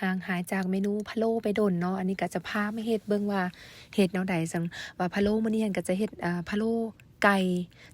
ห่างหายจากเมนูพะโล้ไปดนเนาะอันนี้ก็จะพาไมาเฮ็ดเบิ่งว่าเฮ็ดแนวใดจังว่าพะโล้มื้อนี้หันก็จะเฮ็ดอ่าพะโล้ไก่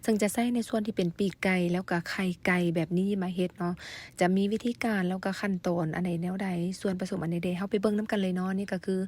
ซึ่งจะใส่ในส่วนที่เป็นปีกไก่แล้วก็ไข่ไก่แบบนี้มาเฮ็ดเนาะจะมีวิธีการแล้วก็ขั้นตอนอันใดแนวใดส่วนผสมอันใดๆเฮาไปเบิ่งนํกันเลยเนาะนี่ก็คือ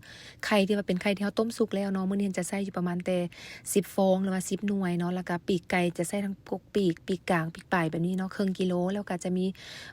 ไข่ที่ว่าเป็นไข่ที่เฮาต้มสุกแล้วเนาะมื้อนี้หันจะใส่อยู่ประมาณแต่10ฟองหรือว่า10หน่วยเนาะแล้วก็ปีกไก่จะใส่ทั้งปกปีกปีกกลางปีกปลายแบบนี้เนาะครึ่งกิโลแล้วก็จะมี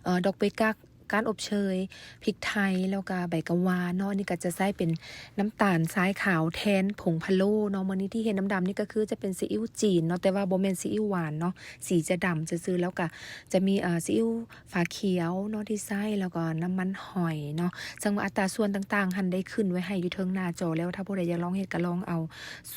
เอ่อดอกเบกัก การอบเชยพริกไทยแล้วก็ใบกะวานเนาะนี่ก็จะใส่เป็นน้ำตาลทรายขาวแทนผงพะโล้เนาะมื้อนี้ที่เห็นน้ำดำนี่ก็คือจะเป็นซีอิ๊วจีนเนาะแต่ว่าบ่แม่นซีอิ๊วหวานเนาะสีจะดำซื่อแล้วก็จะมีเอ่อซีอิ๊วฝาเขียวเนาะที่ใส่แล้วก็น้ำมันหอยเนาะซึ่งว่าอัตราส่วนต่างๆหันได้ขึ้นไว้ให้อยู่เทิงหน้าจอแล้วถ้าผู้ใดอยากลองเฮ็ดก็ลองเอา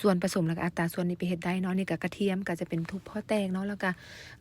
ส่วนผสมแล้วก็อัตราส่วนนี้ไปเฮ็ดได้เนาะนี่ก็กระเทียมก็จะเป็นทุกพ่อแตงเนาะแล้วก็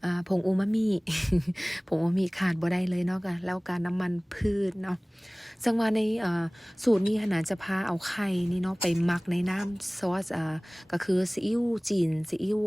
อ่าผงอูมามิผงอูมามิขาดบ่ได้เลยเนาะก็แล้วก็น้ำมันพืชเนาะซึ่งว่าในสูตรนี้ขนาดจะพาเอาไข่นี่เนาะไปหมักในน้ำซอสอ่าก็คือซีอิ๊วจีนซีอิ๊ว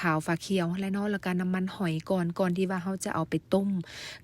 ขาวฝาเขียวและเนาะแล้วก็น้ำมันหอยก่อนก่อนที่ว่าเขาจะเอาไปต้ม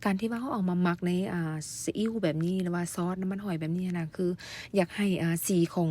การที่ว่าเขาเอามาหมักในอ่าซีอิ๊วแบบนี้หรือว่าซอสน้ำมันหอยแบบนี้นะคือ อยากให้อ่าสีของ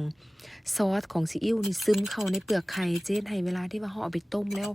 ซอสของซีอิ๊วนี่ซึมเข้าในเปลือกไข่เจ๊ให้เวลาที่ว่าเขาเอาไปต้มแล้ว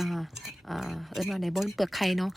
อ่าอ่าเอิ้นว่าในบนเปลือกไข่เนาะ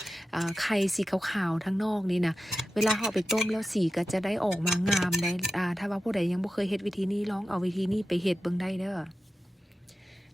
ไข่สีขาวๆทั้งนอกนี่นะเวลาเขาไปต้มแล้วสีก็จะได้ออกมางามได้อ่าถ้าว่าผู้ใดยังบ่เคยเฮ็ดวิธีนี้ลองเอาวิธีนี้ไปเฮ็ดเบิ่งได้เด้อ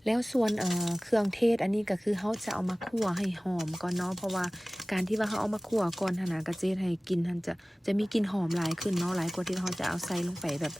แล้วส่วนเอ่อเครื่องเทศอันนี้ก็คือเขาจะเอามาคั่วให้หอมก่อนเนาะเพราะว่าการที่ว่าเขาเอามาคั่วก่อนหนนะกระเจดให้กินทันจะจะมีกลิ่นหอมหลายขึ้นเนาะหลายกว่าที่เขาจะเอาใส่ลงไปแบบ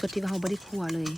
สดๆที่ว่าเขาบ่ได้คั่วเลย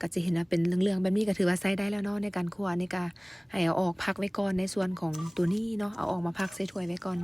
ก็จะเห็นว่าเป็นเรื่องๆแบบนี้ก็ถือว่าใช้ได้แล้วเนาะในการคั่วในการให้เอาออกพักไว้ก่อนในส่วนของตัวนี้เนาะเอาออกมาพักใส่ถ้วยไว้ก่อน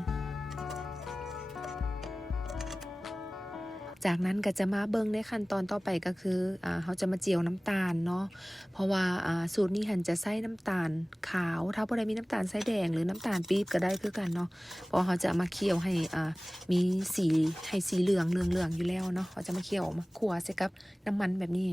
จากนั้นก็จะมาเบิ่งในขั้นตอนต่อไปก็คืออ่าเขาจะมาเจียวน้ำตาลเนาะเพราะว่าอ่าสูตรนี้หันจะใส่น้ำตาลขาว ถ้าผู้ใดมีน้ำตาลใส่แดงหรือน้ำตาลปี๊บก็ได้คือกันเนาะเพราะเขาจะมาเคี่ยวให้อ่ามีสีให้สีเหลืองเหลืองเหลืองอยู่แล้วเนาะเขาจะมาเคี่ยวมาคั่วใส่กับน้ำมันแบบนี้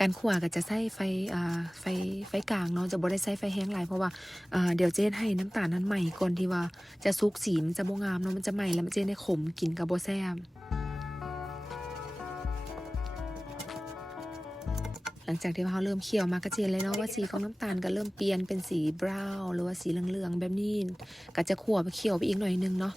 การขั่วก็จะใช้ไฟไฟไฟกลางเนาะจะบ่ได้ใช้ไฟแห้งหลายเพราะว่าเดี๋ยวเจนให้น้ำตาลนั้นใหม่ก่อนที่ว่าจะสุกสีมันจะบ่งามเนาะมันจะใหม่แล้วมันจะได้ขมกินกับบ่แซ่บหลังจากที่ว่าเขาเริ่มเคี่ยวมาก็จะเห็นเลยเนาะว่าสีของน้ำตาลก็เริ่มเปลี่ยนเป็นสีบราวน์หรือว่าสีเหลืองๆแบบนี้ก็จะขั่วไปเคี่ยวไปอีกหน่อยนึงเนาะ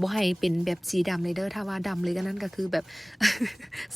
บ่ให้เป็นแบบสีดำเลยเด้อถ้าว่าดำเลยก็นั่นก็คือแบบ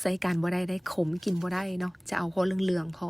ใส่การบ่ได้ได้ขมกินบ่ได้เนาะจะเอาพอเหลืองๆพอ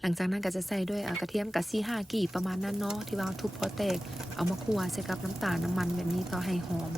หลังจากนั้นก็จะใส่ด้วยกระเทียมกับซี่ห้ากี่ประมาณนั้นเนาะที่ว่าทุบพอแตกเอามาคั่วใส่กับน้ำตาลน้ำมันแบบนี้ก็ให้หอม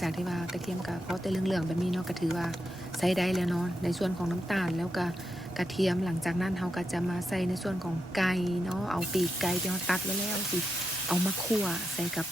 จากที่ว่ากระเทียมกับพอแตเหลืองๆแบบนี้เนาะก็ถือว่าใส่ได้แล้วเนาะในส่วนของน้ำตาลแล้วก็กระเทียมหลังจากนั้นเราก็จะมาใส่ในส่วนของไก่เนาะเอาปีกไก่ที่เราตัดไว้แล้วสิเอามาคั่วใส่กับ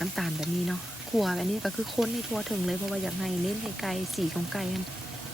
น้ำตาลแบบนี้เนาะคั่วแบบนี้ก็คือค้นให้ทั่วถึงเลยเพราะว่าอยากให้เน้นให้ไก่สีของไก่มัน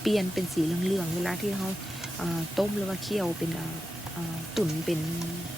เปลี่ยนเป็นสีเหลืองๆเวลาที่เขาต้มหรือว่าเคี่ยวเป็นตุ๋นเป็น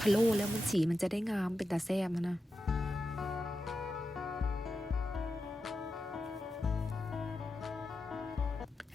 พะโล้แล้วมันสีมันจะได้งามเป็นตาแซ่บนะ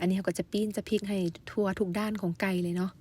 อันนี้เขาก็จะปิ้นจะพลิกให้ทั่วทุกด้านของไก่เลยเนาะ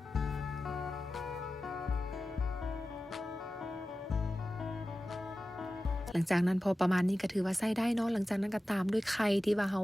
หลังจากนั้นพอประมาณนี้ก็ถือว่าใส่ได้เนาะหลังจากนั้นก็ตามด้วยไข่ที่ว่าเขา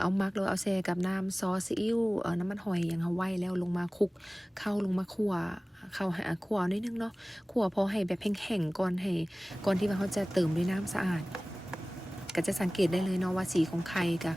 เอามักหรือเอาแช่กับน้ำซอสซีอิ๊วน้ำมันหอยอย่างเขาไว้แล้วลงมาคลุกเข้าลงมาคั่วเข้าหาคั่วนิดนึงเนาะคั่วพอให้แบบแห้งๆก่อนให้ก่อนที่ว่าเขาจะเติมด้วยน้ำสะอาด ก็จะสังเกตได้เลยเนาะว่าสีของไข่กับ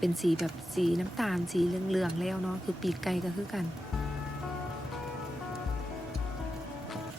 เป็นสีแบบสีน้ำตาลสีเหลืองๆแล้วเนาะคือปีกไก่ก็คือกัน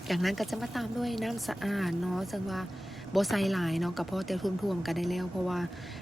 จากนั้นก็จะมาตามด้วยน้ำสะอาดเนาะจังว่าโบไซหลายเนาะกับพ่อเตียวท่วมๆกันได้แล้ว เพราะว่า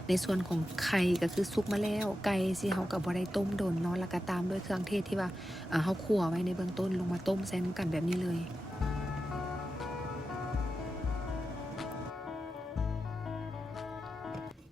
ในส่วนของไข่ก็คือซุกมาแล้ว ไก่สิเขากับบ่ได้ต้มโดนเนาะแล้วก็ตามด้วยเครื่องเทศที่ว่าอ่าเขาคั่วไว้ในเบื้องต้นลงมาต้มใส่น้ำกันแบบนี้เลย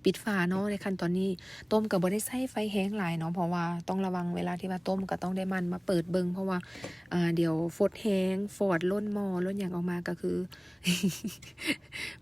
ปิดฝาเนาะในขั้นตอนนี้ต้มกับบ่ได้ใช้ไฟแห้งหลายเนาะเพราะว่าต้องระวังเวลาที่ว่าต้มก็ต้องได้มันมาเปิดเบิงเพราะว่าเดี๋ยวฟดแห้งฟอดล้นหม้อล้นอย่างออกมาก็คือ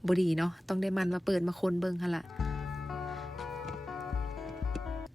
บดีเนาะต้องได้มันมาเปิดมาคนเบิงหั่ะละ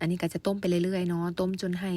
อันนี้ก็จะต้มไปเรื่อยๆเนาะต้มจนให้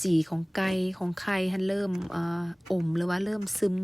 สีของไก่ของไข่หันเริ่มอ่อมหรือว่าเริ่มซึม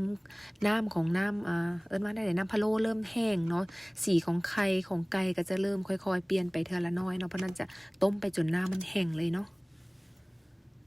น้ำของน้ำเอิ้นว่าได้เลยน้ำพะโล้เริ่มแห้งเนาะสีของไข่ของไก่ก็จะเริ่มค่อยๆ เปลี่ยนไปเทือละน้อยเนาะเพราะนั้นจะต้มไปจนน้ำมันแห้งเลยเนาะ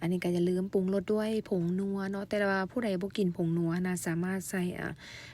อันนี้ก็จะลืมปรุงรสด้วยผงนัวเนาะแต่ว่าผู้ใดบ่กินผงนัวนะสามารถใส่อ่า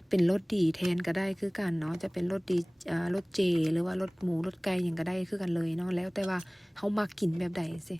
เป็นรสดีแทนก็ได้คือกันเนาะจะเป็นรสดีอ่ารสเจ หรือว่ารสหมูรสไก่ยังก็ได้คือกันเลยเนาะแล้วแต่ว่าเขามักกินแบบใดสิ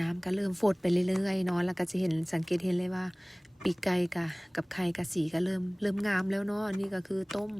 น้ำก็เริ่มฟดไปเรื่อยๆเนาะแล้วก็จะเห็นสังเกตเห็นเลยว่า ปีกไก่กะกับไข่กับสีก็เริ่มเริ่มงามแล้วเนาะอันนี้ก็คือต้ม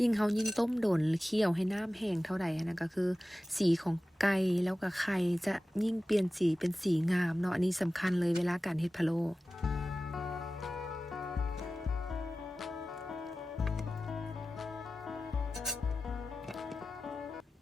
ยิ่งเขายิ่งต้มโดนเคี่ยวให้น้ำแห้งเท่าใดอันะก็คือ สีของไก่แล้วก็ไข่จะยิ่งเปลี่ยนสีเป็นสีงามเนาะอันนี้สำคัญเลยเวลาการเฮ็ดพะโล้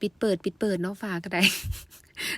ปิดเปิดปิดเปิดเนาะฝาก็ได้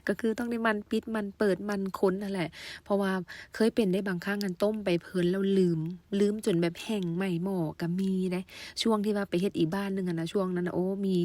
ก็คือต้องได้มันปิดมันเปิดมันค้นนั่นแหละ เพราะว่าเคยเป็นได้บางครั้งกันต้มไปเพลินแล้วลืม ลืมจนแบบแห้งใหม่หมอก็มีนะช่วงที่ว่าไปเฮ็ดอีบ้านหนึงอะนะช่วงนั้นนะโอ้มี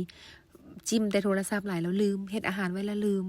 จิ้มแต่โทรศัพท์หลายแล้วลืมเฮ็ดอาหารไว้แล้วลืม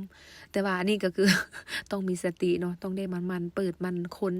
แต่ว่าอันนี้ก็คือ ต้องมีสติเนาะต้องได้มันมันเปิดมันค้น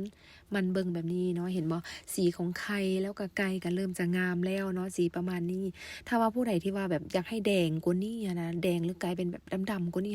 มันเบิ่งแบบนี้เนาะเห็นบ่สีของไข่แล้วก็ไก่ก็เริ่มจะงามแล้วเนาะสีประมาณนี้ ถ้าว่าผู้ใดที่ว่าแบบอยากให้แดงกว่านี้นะแดงหรือกลายเป็นแบบดำๆกว่านี้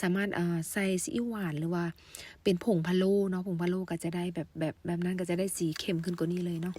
สามารถอ่าใส่ซีอิ๊วหวานหรือว่า เป็นผงพะโล้เนาะผงพะโล้ก็จะได้แบบแบบแบบนั้นก็จะได้สีเข้มขึ้นกว่านี้เลยเนาะ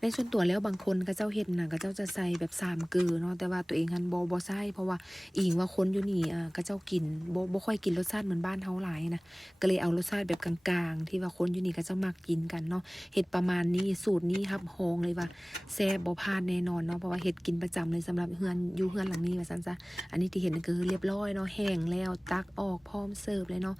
ในส่วนตัวแล้วบางคนก็เจ้าเฮ็ดน่ะก็เจ้าจะใส่แบบสามเกลือเนาะแต่ว่าตัวเองหันบ่บ่ใส่เพราะว่าอิงว่าคนอยู่นี่อ่าก็เจ้ากินบ่บ่ค่อยกินรสชาติเหมือนบ้านเฮาหลายนะก็เลยเอารสชาติแบบกลางๆ ที่ว่าคนอยู่นี่ก็เจ้ามักกินกันเนาะเฮ็ดประมาณนี้สูตรนี้ครับฮองเลยว่าแซ่บบพลาดแน่นอนเนาะเพราะว่าเฮ็ดกินประจำเลยสำหรับเฮือนอยู่เฮือนหลังนี้ว่าซั่นซะอันนี้ที่เห็นก็คือเรียบร้อยเนาะแห้งแล้วตักออกพร้อมเสิร์ฟเลยเนาะ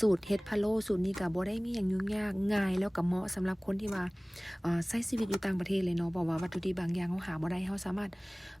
สูตรเฮ็ดพะโล้สูตรนี้ก็บ่ได้มีหยังยุ่งยากง่าย แล้วก็เหมาะสำหรับคนที่ว่าอ่อใช้ชีวิตอยู่ต่างประเทศเลยเนาะบอกว่าวัตถุดิบบางอย่างเขาหาบ่ได้เขาสามารถ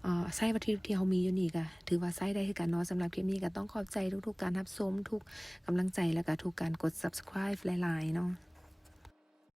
เอ่อใช้วัตถุดิบที่เขามีอยู่นี่ก็ถือว่าใช้ได้คือกันเนาะสำหรับคลิปนี้ก็ต้องขอบใจทุกๆการรับชมทุกกำลังใจแล้วก็ทุกการกด subscribe หลายๆเนาะ